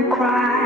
you cry.